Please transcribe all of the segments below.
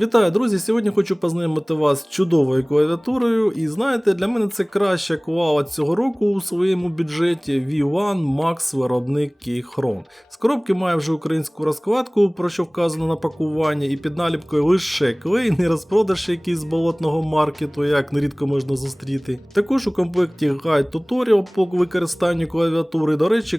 Вітаю, друзі! Сьогодні хочу познайомити вас з чудовою клавіатурою. І знаєте, для мене це краща клава цього року у своєму бюджеті V1 Max виробник Keychron. З коробки має вже українську розкладку, про що вказано на пакуванні, і під наліпкою лише клей, не розпродаж якийсь з болотного маркету, як нерідко можна зустріти. Також у комплекті гайд туторіал по використанню клавіатури. До речі,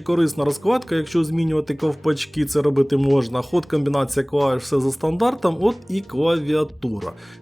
корисна розкладка, якщо змінювати ковпачки, це робити можна. Ход комбінація клавіш все за стандартом, от і клавіатура.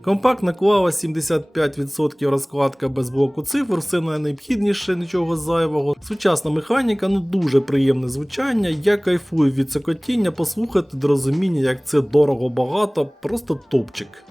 Компактна клава 75% розкладка без блоку цифр, все найнеобхідніше, нічого зайвого. Сучасна механіка, ну дуже приємне звучання. Я кайфую від цокотіння, послухати до розуміння, як це дорого багато, просто топчик.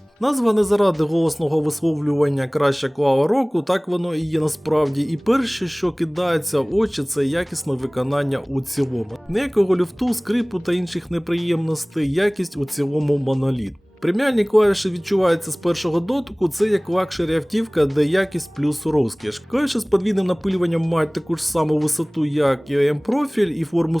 Назва не заради голосного висловлювання краща клава року, так воно і є насправді. І перше, що кидається в очі, це якісне виконання у цілому. Ніякого люфту, скрипу та інших неприємностей, якість у цілому моноліт. Преміальні клавіші відчуваються з першого дотику, це як лакшері автівка, де якість плюс розкіш. Клавіші з подвійним напилюванням мають таку ж саму висоту, як і OM профіль, і форму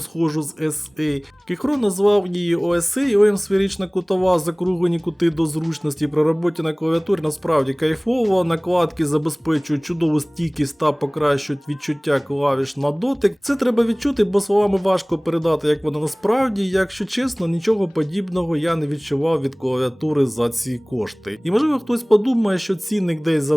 схожу з SA. Кіхрон назвав її OSA, OM сферична кутова, закруглені кути до зручності при роботі на клавіатурі насправді кайфово. Накладки забезпечують чудову стійкість та покращують відчуття клавіш на дотик. Це треба відчути, бо словами важко передати, як воно насправді. Якщо чесно, нічого подібного я не відчував від клавіатури за ці кошти. І можливо хтось подумає, що цінник десь за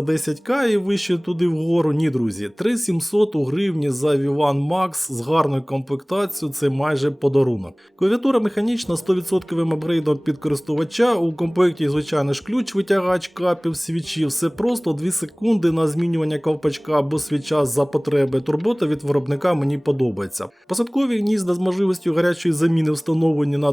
10к і вище туди вгору. Ні, друзі, 3700 у гривні за V1 Max з гарною комплектацією це майже подарунок. Клавіатура механічна 100% апгрейдом під користувача. У комплекті, звичайно ж, ключ, витягач капів, свічів. Все просто 2 секунди на змінювання ковпачка або свіча за потреби. Турбота від виробника мені подобається. Посадкові гнізда з можливістю гарячої заміни встановлені на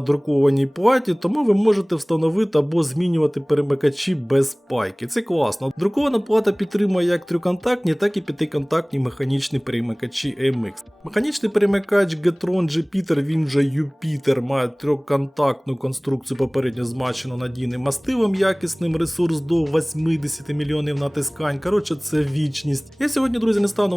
друкованій платі, тому ви можете встановити або змінювати перемикачі без пайки. Це класно. Друкована плата підтримує як триконтактні, так і п'ятиконтактні механічні перемикачі AMX. Механічний перемикач Getron Jupiter, він же Jupiter, має трьохконтактну конструкцію попередньо змачену надійним мастилом якісним, ресурс до 80 мільйонів натискань. Коротше, це вічність. Я сьогодні, друзі, не стану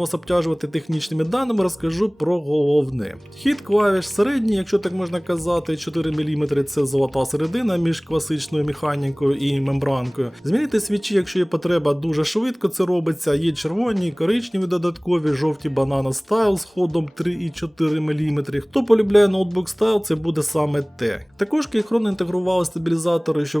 вас обтяжувати технічними даними, розкажу про головне. Хід клавіш середній, якщо так можна казати, 4 мм це золота середина між класичною механікою і мембранкою. Змінити свічі, якщо є потреба, дуже швидко це робиться. Є червоні, коричневі додаткові, жовті банана стайл з ходом 3,4 мм. Хто полюбляє ноутбук стайл, це буде саме те. Також Keychron інтегрували стабілізатори, що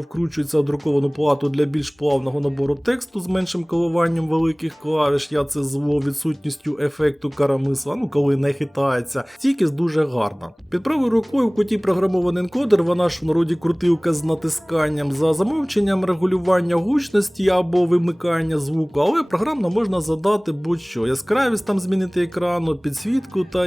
вкручуються в друковану плату для більш плавного набору тексту з меншим коливанням великих клавіш. Я це звов відсутністю ефекту карамисла, ну коли не хитається. Стійкість дуже гарна. Під правою рукою в куті програмований енкодер, вона ж в народі крутилка з натисканням за замовченням регулювання гучності або вимикання звуку, але програмно можна задати будь-що. Яскравість там змінити екрану, підсвітку та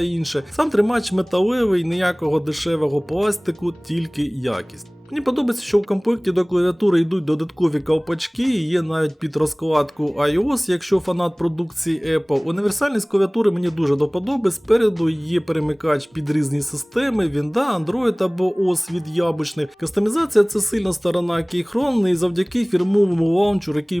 інше. Сам тримач металевий, ніякого дешевого пластику, тільки якість. Мені подобається, що в комплекті до клавіатури йдуть додаткові ковпачки і є навіть під розкладку iOS, якщо фанат продукції Apple. Універсальність клавіатури мені дуже до подоби. Спереду є перемикач під різні системи, Вінда, Android або OS від яблучних. Кастомізація це сильна сторона Keychron, і завдяки фірмовому лаунчеру, який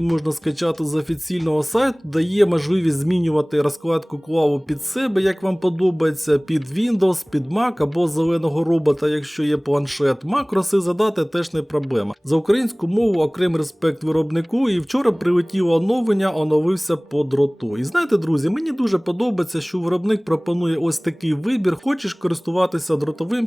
можна скачати з офіційного сайту, дає можливість змінювати розкладку клаву під себе, як вам подобається, під Windows, під Mac або зеленого робота, якщо є планшет. Макроси задати теж не проблема. За українську мову окремий респект виробнику, і вчора прилетіло оновлення, оновився по дроту. І знаєте, друзі, мені дуже подобається, що виробник пропонує ось такий вибір. Хочеш користуватися дротовим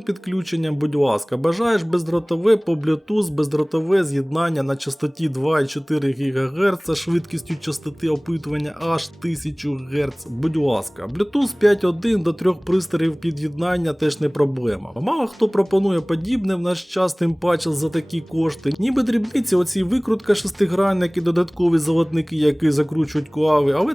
підключенням, будь ласка, бажаєш бездротове по Bluetooth, бездротове з'єднання на частоті 2,4 ГГц, швидкістю частоти опитування аж 1000 Гц. Будь ласка, Bluetooth 5.1 до трьох пристроїв під'єднання теж не проблема. Мало хто пропонує подібне в наш час, тим паче за такі кошти. Ніби дрібниці, оці викрутка шестигранники, додаткові золотники, які закручують клави, але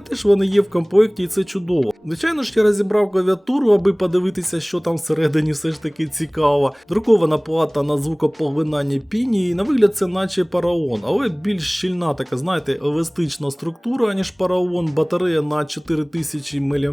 теж вони є в комплекті і це чудово. Звичайно ж, я розібрав клавіатуру, аби подивитися, що там всередині все ж таки цікаво. Друкована плата на звукопоглинанні піні, і на вигляд це наче параон, але більш щільна така, знаєте, еластична структура, ніж параон, батарея на 4000 мАч,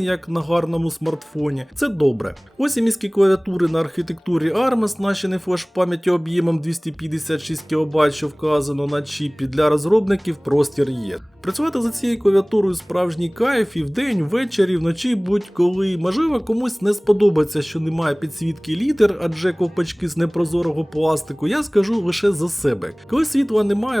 як на гарному смартфоні. Це добре. Ось і міські клавіатури на архітектурі ARM, оснащені флеш пам'яті об'ємом 256 кБ, що вказано на чіпі, для розробників простір є. Працювати за цією клавіатурою справжній кайф і вдень, ввечері, вночі будь-коли. Можливо, комусь не сподобається, що немає підсвітки літер, адже ковпачки з непрозорого пластику. Я скажу лише за себе. Коли світла немає,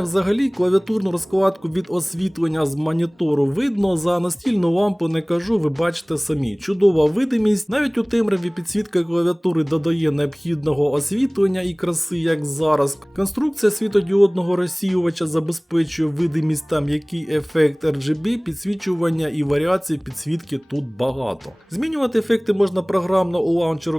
взагалі клавіатурну розкладку від освітлення з монітору видно. За настільну лампу не кажу, ви бачите самі. Чудова видимість. Навіть у темряві підсвітка клавіатури додає необхідного освітлення і краси, як зараз. Конструкція світодіодного розсіювача забезпечує видимість та м'який ефект RGB, підсвічування і варіацій підсвітки тут багато. Змінювати ефекти можна програмно у лаунчеру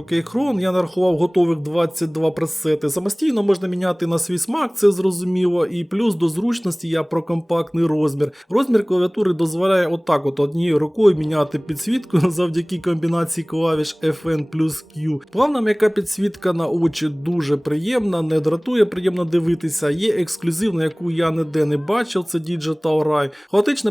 Keychron, я нарахував готових 22 пресети. Самостійно можна міняти на свій смак, це зрозуміло. І плюс до зручності я про компактний розмір. Розмір клавіатури дозволяє отак от однією рукою міняти підсвітку завдяки комбінації клавіш FN плюс Q. Плавна м'яка підсвітка на очі дуже приємна, не дратує, приємно дивитися. Є ексклюзивна, яку я ніде не бачив, це Digital Rai. Хаотичне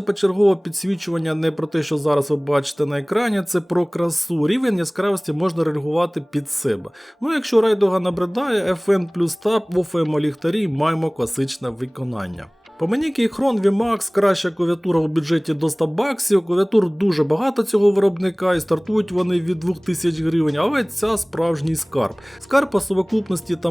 почергове підсвічування не про те, що зараз ви бачите на екрані, це про красу. Рівень яскравості можна реагувати під себе. Ну, якщо райдуга набридає, FN плюс тап в ОФМ ліхтарі маємо класичне виконання. По мені Keychron VMAX краща клавіатура у бюджеті до 100 баксів. Клавіатур дуже багато цього виробника і стартують вони від 2000 гривень, але ця справжній скарб. Скарб по совокупності та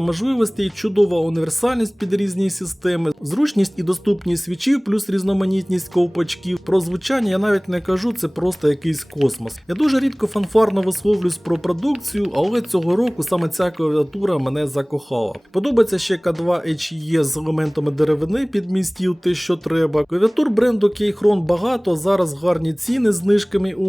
можливостей, чудова універсальність під різні системи, зручність і доступність свічів, плюс різноманітність ковпачків. Про звучання я навіть не кажу, це просто якийсь космос. Я дуже рідко фанфарно висловлюсь про продукцію, але цього року саме ця клавіатура мене закохала. Подобається ще K2 HE з елементами деревини під місць стіл те, що треба. Клавіатур бренду Keychron багато, зараз гарні ціни з знижками у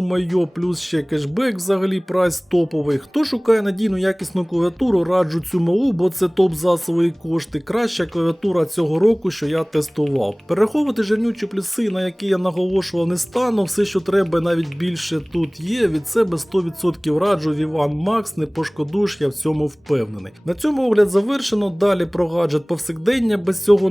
Майо, плюс ще кешбек, взагалі прайс топовий. Хто шукає надійну якісну клавіатуру, раджу цю малу, бо це топ за свої кошти. Краща клавіатура цього року, що я тестував. Перераховувати жирнючі плюси, на які я наголошував, не стану. Все, що треба, навіть більше тут є. Від себе 100% раджу Vivan Max, не пошкодуєш, я в цьому впевнений. На цьому огляд завершено. Далі про гаджет повсякдення, без цього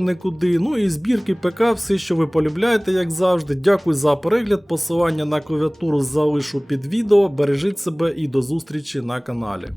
нікуди. Ну і збір збірки ПК, все, що ви полюбляєте, як завжди. Дякую за перегляд. Посилання на клавіатуру залишу під відео. Бережіть себе і до зустрічі на каналі.